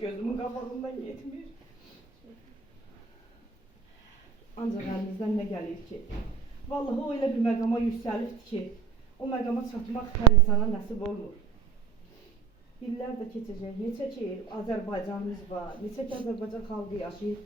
gözümün qabağından getmir. Ancaq əlimizdən nə gəlir ki? Vallahi elə bir məqama yüksəlibdir ki, o məqama çatmaq hər insana nəsib olmur. İllər də keçəcək. Neçə ki Azərbaycanımız var, neçə ki Azərbaycan xalqı yaşayır.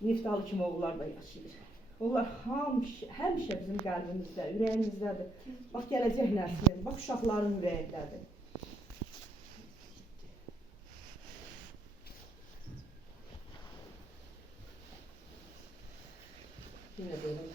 Neftalı kimi oğullar da yaşayır. Onlar həmişə, həmişə bizim qəlbimizdə, ürəyimizdədir. Bax gələcək nəslin, bax uşaqların ürəyindədir.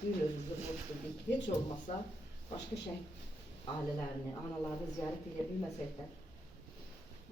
Bir özünüzü boş tutun. Heç olmasa başqa şəhid ailələrini, analarını ziyarət edə bilməsək də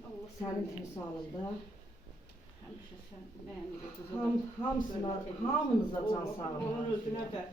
Allah sənin timsalında həmişə sən ham, hamısına, hamınıza can sağlığı. Onun özünə də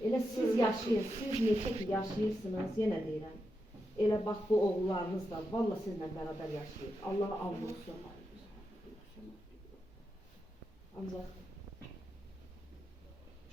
Elə siz yaşayın, siz neçə ki yaşayırsınız, yenə deyirəm. Elə bax bu oğullarınız da valla sizlə bərabər yaşayır. Allaha and olsun. Ancaq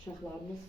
uşaqlarımız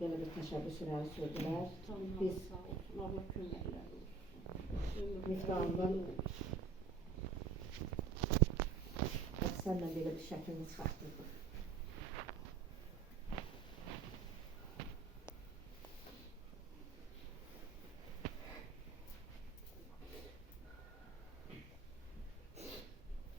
belə bir təşəbbüs irəli sürdülər. Biz. Allah köməkləri olsun. Miftarından bax sənlə belə bir şəklini çıxartdırdıq.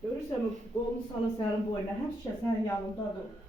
Görürsən qolunu sala sənin boynuna, həmişə sənin yanındadır.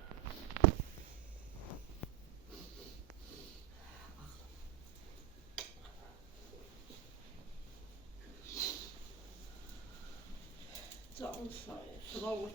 Sağ olsun. Allah.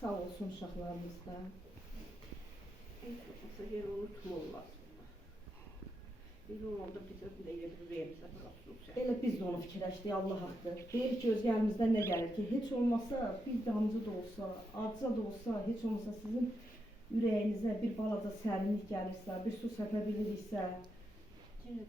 Sağ olsun uşaqlarımız da. Heç olmasa yer unutmurlar. Bir olanda bizə də verirsə xüsusən. Elə biz də onu fikirləşdik, Allah haqqdır. Deyir ki, öz əlimizdən nə gəlir ki, heç olmasa bir damcı da olsa, acıca da olsa, heç olmasa sizin ürəyinizə bir balaca sərinlik gəlirsə, bir su səpə biliriksə,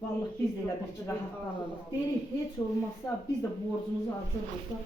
vallahi biz də elə bir ki, rahatlanırıq. Deyirik, heç olmasa biz də borcumuzu da olsa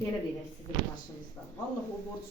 belə verək sizin qarşınızda. Vallahi o borc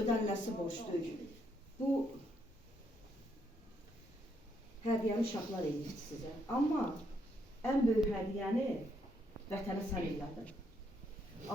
ödənləsi borc deyil. Bu hədiyyəni uşaqlar eləyir sizə. Amma ən böyük hədiyyəni vətənə sən elədin.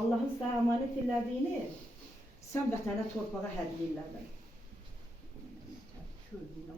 Allahın sənə əmanət elədiyini sən vətənə, torpağa hədiyyə elədin. Köynəylə